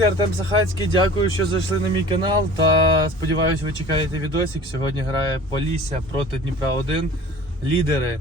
Привіт, я Артем Сахацький. Дякую, що зайшли на мій канал. Та сподіваюся, ви чекаєте відосик. Сьогодні грає Полісся проти Дніпра 1 лідери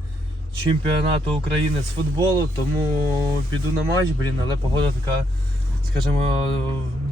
чемпіонату України з футболу. Тому піду на матч, блін, але погода така, скажімо,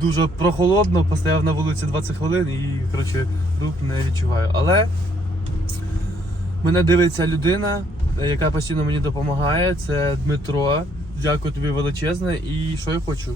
дуже прохолодно. Постояв на вулиці 20 хвилин і коротше, рук не відчуваю. Але мене дивиться людина, яка постійно мені допомагає. Це Дмитро. Дякую тобі величезне. І що я хочу?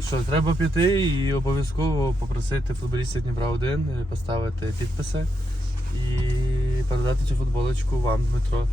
Що треба піти і обов'язково попросити футболістів Дніпра 1 поставити підписи і передати цю футболочку вам, Дмитро.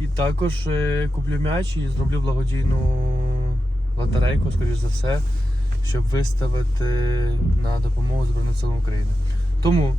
І також е, куплю м'яч і зроблю благодійну лотерейку, скоріш за все, щоб виставити на допомогу Збройним силам України. Тому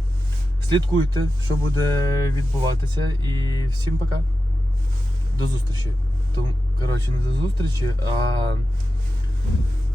слідкуйте, що буде відбуватися, і всім пока. До зустрічі. Тому, коротше, не до зустрічі, а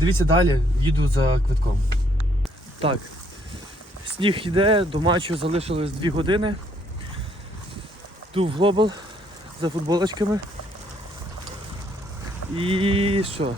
дивіться далі, їду за квитком. Так, сніг йде, до матчу залишилось 2 години. Йду в глобал за футболочками. І що?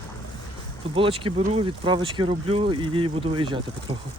Футболочки беру, відправочки роблю і буду виїжджати потроху.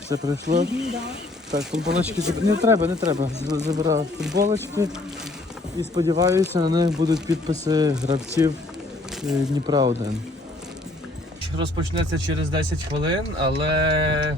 Все пройшло. Так, футболочки не треба, не треба. З- Забираю футболочки і сподіваюся, на них будуть підписи гравців е, Дніпра 1. Розпочнеться через 10 хвилин, але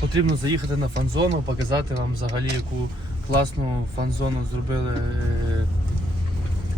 потрібно заїхати на фан-зону, показати вам взагалі, яку класну фан-зону зробили. е,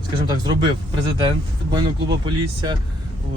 Скажімо так, зробив президент футбольного клубу Полісся.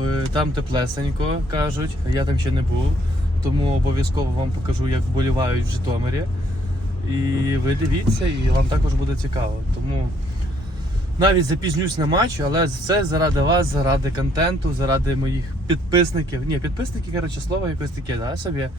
Е, Там теплесенько кажуть, я там ще не був, тому обов'язково вам покажу, як вболівають в Житомирі. І ви дивіться, і вам також буде цікаво. Тому навіть запізнюсь на матч, але це заради вас, заради контенту, заради моїх підписників. Ні, підписники, коротше, слово якось таке, да, собі.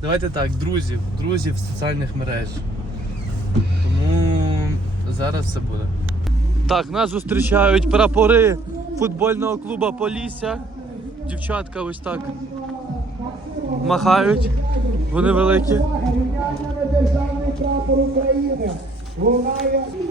Давайте так, друзів, друзів соціальних мереж. Тому зараз все буде. Так, нас зустрічають прапори футбольного клубу Полісся. Дівчатка ось так махають. Вони великі. Державний прапор України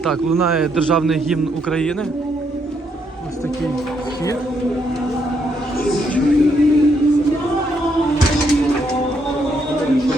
Так, лунає державний гімн України. Ось такий схід.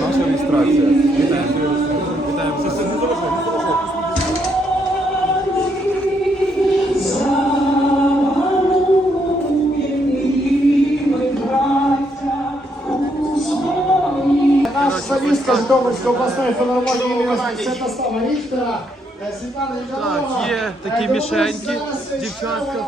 Наша реєстрація. Житомирської обласної філармонії Святослава Ріchtера, е, Світлана Іванова. Так, є такі Е, мішеньки, тому дівчатка,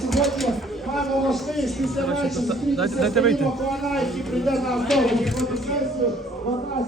сьогодні можливість після дайте- зустрітися з. Дмитром який прийде на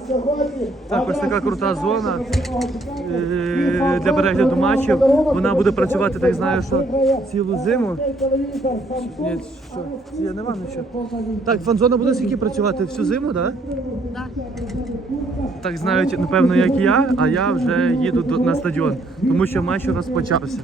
сьогодні. Так, ось така крута зона, е, е, для перегляду матчів. Вона буде працювати, так знаю, що цілу зиму. Ні, що? Я не вам нічого. Так, фан-зона буде скільки працювати всю зиму, так? Так. Так знають, напевно, як і я, а я вже їду на стадіон, тому що матч розпочався.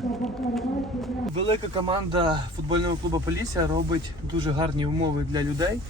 Велика команда футбольного клубу Полісся робить дуже гарні умови для людей.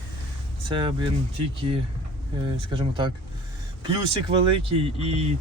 Це, блін, тільки, е, скажімо так, плюсик великий і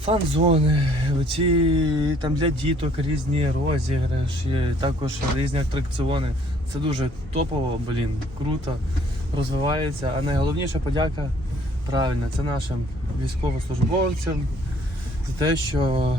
фан-зони, оці там для діток різні розіграші, також різні атракціони. Це дуже топово, блін, круто, розвивається. А найголовніша подяка правильно, це нашим військовослужбовцям за те, що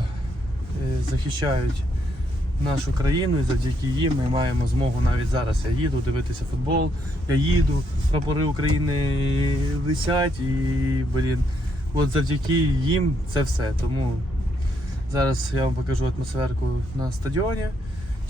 е, захищають нашу країну і завдяки їм ми маємо змогу навіть зараз. Я їду дивитися футбол, я їду, прапори України висять і, блін, от завдяки їм це все. Тому зараз я вам покажу атмосферку на стадіоні.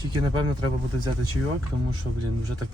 Тільки напевно треба буде взяти чайок, тому що, блін, вже так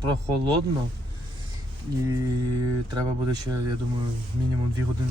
прохолодно. І треба буде ще, я думаю, мінімум 2 години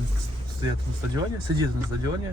стояти на стадіоні, сидіти на стадіоні,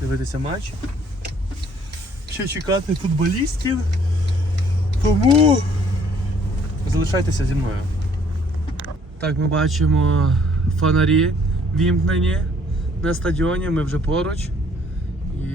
дивитися матч. Ще чекати футболістів. Тому залишайтеся зі мною. Так, ми бачимо фонарі вімкнені на стадіоні, ми вже поруч. І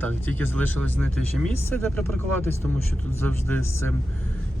так, тільки залишилось знайти ще місце, де припаркуватись, тому що тут завжди з цим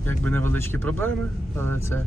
якби невеличкі проблеми, але це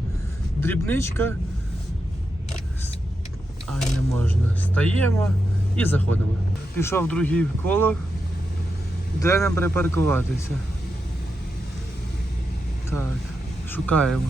дрібничка. Ай, не можна. Стаємо і заходимо. Пішов другий коло. Де нам припаркуватися? Так. Шукаємо.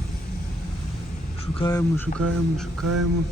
Шукаємо, шукаємо, шукаємо.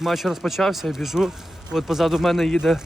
Матч розпочався, я біжу. От позаду мене їде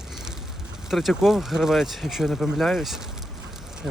Третьяков, гравець, якщо я не помиляюсь.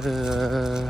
Е,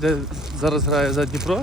Де зараз грає за Дніпро.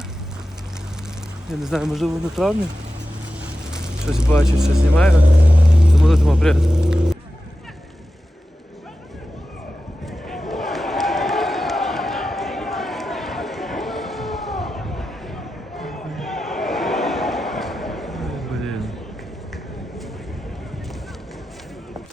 Я не знаю, можливо на травмі. Щось бачу, щось знімаю. Тому летимо, привіт.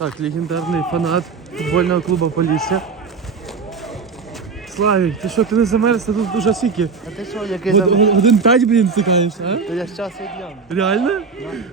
Так, легендарний фанат футбольного клубу Полісся. Славік, ти що, ти не замерз? Ти тут дуже сіки. А ти що, який за... Один п'ять, блін, стикаєш, а? То я часу днем. Реально?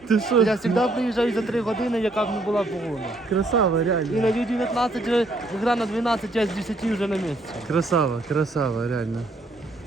Ти що? Я завжди приїжджаю за 3 години, яка б не була погода. Красава, І реально. на Ю-19 вже гра на 12, я з 10 вже на місці. Красава, красава, реально.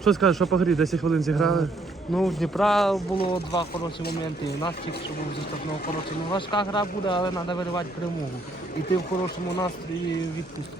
Що скажеш, що по грі 10 хвилин зіграли? Ну, у Дніпра було два хороші моменти. У нас тільки що був зі штрафного хороший. Ну, важка гра буде, але треба виривати перемогу. Іти в хорошому настрої відпустку.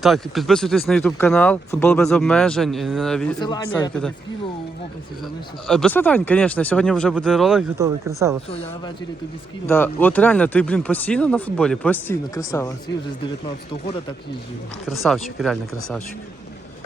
Так, підписуйтесь на YouTube канал, футбол без обмежень. і на ві- Посилання я сайт, тобі да. скину в описі залишиш. А, Без питань, звісно. Сьогодні вже буде ролик готовий, красава. Що, я ввечері тобі скину. Да, ти- от реально, ти, блін, постійно на футболі, постійно, красава. Свій вже з 19-го року так їжджу. Красавчик, реально красавчик.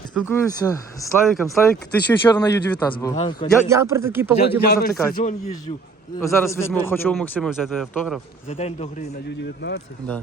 Спілкуюся з Славіком. Славік, ти ще вчора на Ю-19 був. Да, Я, я при такій погоді я, можна я втикати. сезон їжджу. Зараз За- візьму, день хочу до- у Максима взяти автограф. За день до гри на Ю-19. Да.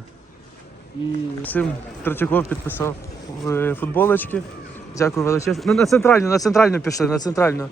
І Максим Третьяков підписав е, футболочки. Дякую величезно. Ну, на центральну, на центральну пішли, на центральну.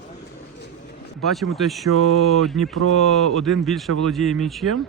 Бачимо те, що Дніпро один більше володіє м'ячем.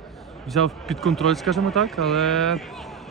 Взяв під контроль, скажімо так, але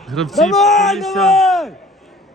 гравці Полісся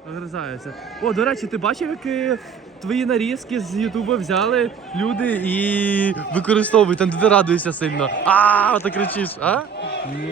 огризаються. О, до речі, ти бачив, як е, твої нарізки з Ютуба взяли люди і використовують, там ти радуєшся сильно. А, ти кричиш, а?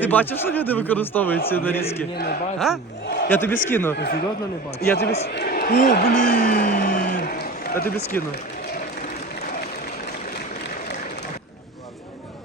Ти бачив, що люди використовують ці нарізки? Ні, не бачу. А? Я тобі скину. Серйозно не бачу. Я тобі. О, блін! Я тобі скину.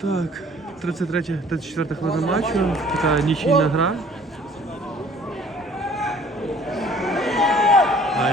Так, 33-34 хвилина матчу. Така нічийна гра.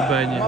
Бенні.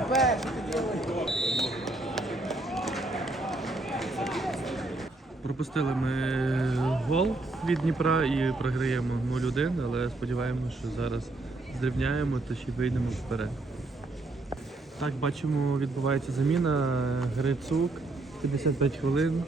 Пропустили ми гол від Дніпра і програємо 0-1, але сподіваємося, що зараз зрівняємо та ще вийдемо вперед. Так, бачимо, відбувається заміна. Грицук 55 хвилин.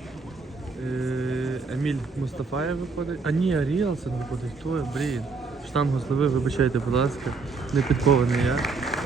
Е, Еміль Мустафаєв виходить. А ні, Аріалсен виходить. Хто? Блін. Штангу зловив, вибачайте, будь ласка. Не підкований я.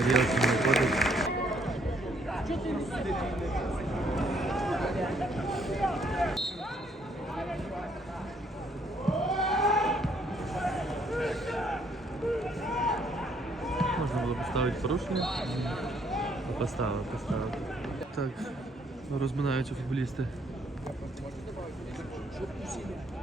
Аріалсен виходить. Можна було поставити порушення. Поставив, поставив. Так, розминаються футболісти.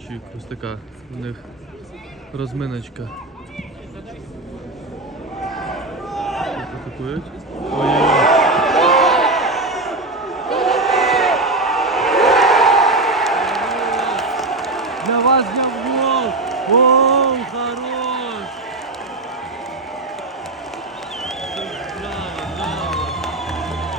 Чик, ось така у них розминочка. Ой-ой-ой.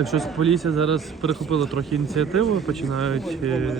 Так, щось Полісся зараз перехопило трохи ініціативу, починають е,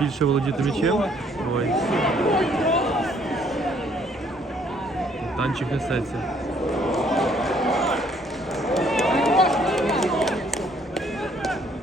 більше володіти м'ячем. Ой. Танчик несеться.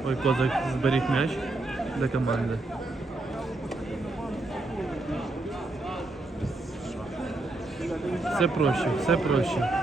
Ой, козак зберіг м'яч для команди. Все проще, все проще.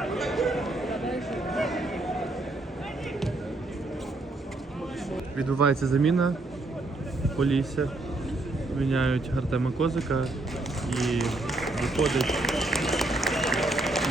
Відбувається заміна Полісся. Міняють Артема Козика і виходить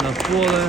на поле.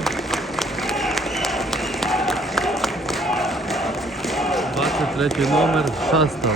23 номер Шастал.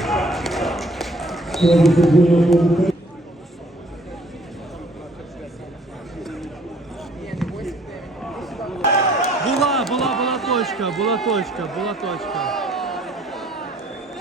Була, була, була точка, була точка, була точка.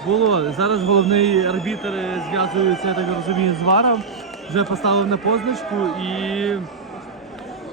Було. Зараз головний арбітр зв'язується, я так розумію, з варом. Вже поставив на позначку і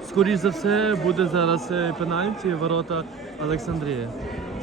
скоріш за все, буде зараз е, пенальті ворота Олександрія.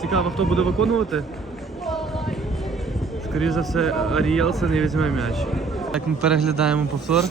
Цікаво, хто буде виконувати? Скоріше за все, Арієлсен і візьме м'яч. Так ми переглядаємо повтор.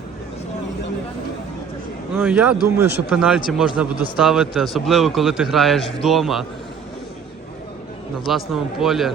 Ну, я думаю, що пенальті можна буде ставити, особливо коли ти граєш вдома на власному полі.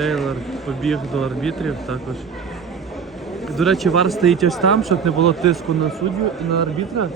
Тейлор побіг до арбітрів також. До речі, вар стоїть ось там, щоб не було тиску на суддю і на арбітра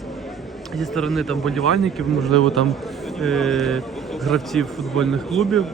зі сторони там болівальників, можливо, там е- гравців футбольних клубів.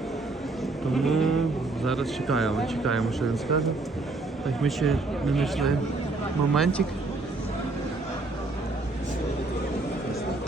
Тому зараз чекаємо, чекаємо, що він скаже. Так, ми ще не знайшли моментик.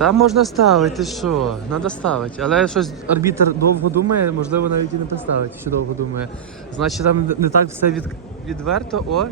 Там можна ставити, що? Треба ставити. Але щось арбітр довго думає, можливо, навіть і не поставить, що довго думає. Значить, там не так все від... відверто. О.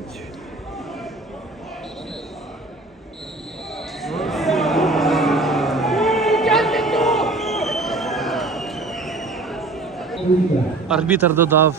Арбітр додав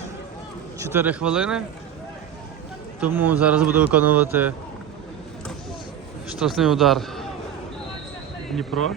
4 хвилини, тому зараз буде виконувати штрафний удар Дніпро.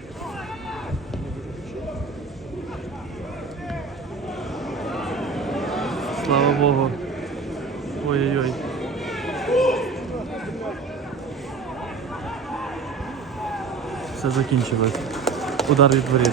Слава Богу. Ой-ой-ой. Все закінчилось. Удар від воріт.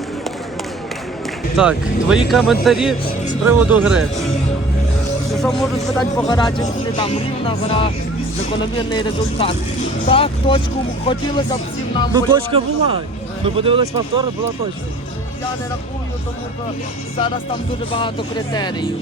Так, твої коментарі з приводу гри. Що можу сказати по гарячим там рівна гра, закономірний результат. Так, точку хотілося б всім нам. Ну болівати. точка була. Ми подивились повтори, була точка. Я не рахую, тому що зараз там дуже багато критеріїв.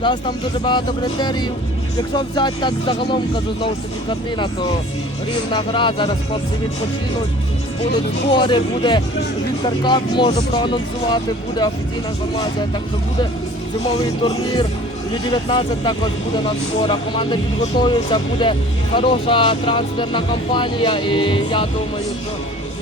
Зараз там дуже багато критеріїв. Якщо взяти так загалом, кажу знову ж таки картина, то рівна гра, зараз хлопці відпочинуть, будуть збори, буде Вінтеркап, можу проанонсувати, буде офіційна інформація, так що буде зимовий турнір. Ю-19 також буде на зборах. Команда підготується, буде хороша трансферна кампанія і я думаю, що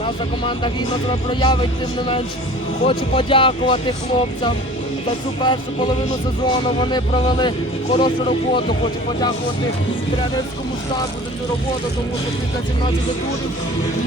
Наша команда гідно себе проявить, тим не менш хочу подякувати хлопцям за цю першу половину сезону. Вони провели хорошу роботу. Хочу подякувати тренерському штабу за цю роботу, тому що після 17 турів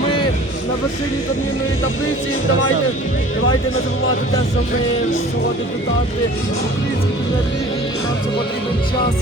ми на вершині турнірної таблиці. Давайте, давайте не забувати те, що ми всього дебютанти в українській ще потрібен час.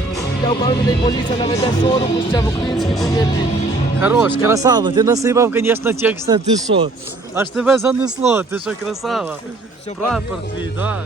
Я впевнений, поліція наведе шороху ще в українській прем'єр-лігі. Хорош, красава, ти насипав, звісно, текста, ти що? Аж тебе занесло, ти що, красава. Прапор твій, да.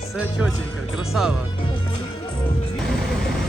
Все чотенько, красава.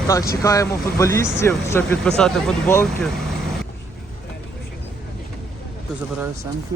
Так, чекаємо футболістів, щоб підписати футболки. Забираю самку.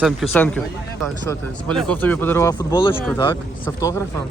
Сенкю, сенкю. Так, що ти? Смоляков тобі подарував футболочку, так? З автографом?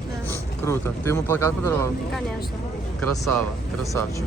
Круто. Ти йому плакат подарував? Конечно. Красава, красавчик.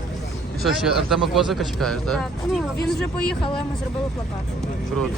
І що, ще Артема Козака чекаєш, так? Так, ну він вже поїхав, але ми зробили плакат. Круто.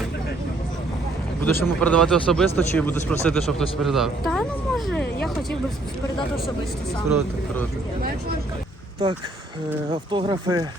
Будеш йому передавати особисто чи будеш просити, щоб хтось передав? Та ну може, я хотів би передати особисто сам. Круто, круто. Так, е, автографи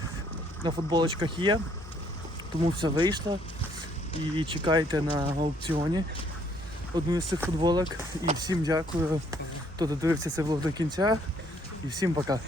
на футболочках є, тому все вийшло. І чекайте на аукціоні одну із цих футболок. І всім дякую, хто додивився цей влог до кінця. І всім пока.